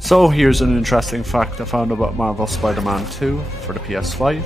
So here's an interesting fact I found about Marvel Spider-Man 2 for the PS5.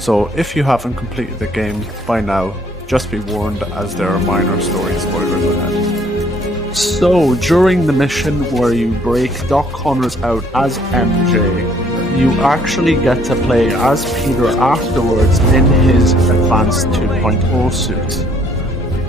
So if you haven't completed the game by now, just be warned as there are minor story spoilers ahead. So during the mission where you break Doc Connors out as MJ, you actually get to play as Peter afterwards in his advanced 2.0 suit.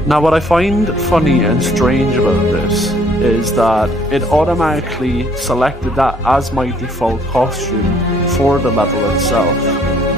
Now what I find funny and strange about this is that it automatically selected that as my default costume for the level itself,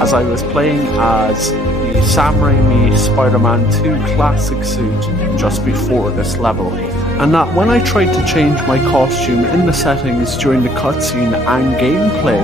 as I was playing as the Sam Raimi Spider-Man 2 classic suit just before this level. And that when I tried to change my costume in the settings during the cutscene and gameplay,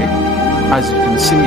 as you can see,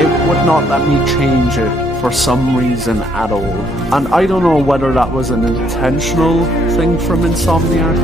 it would not let me change it for some reason at all. And I don't know whether that was an intentional thing from Insomniac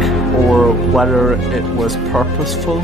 or whether it was purposeful,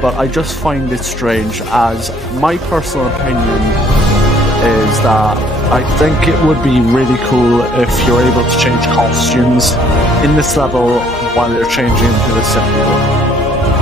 but I just find it strange as my personal opinion is that I think it would be really cool if you're able to change costumes in this level while you're changing into the simulator.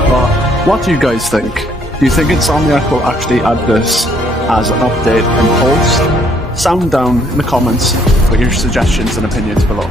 But what do you guys think? Do you think Insomniac will actually add this as an update in post? Sound down in the comments with your suggestions and opinions below.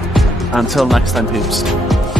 Until next time, peeps,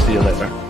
see you later.